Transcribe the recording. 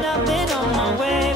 caught up been on my way.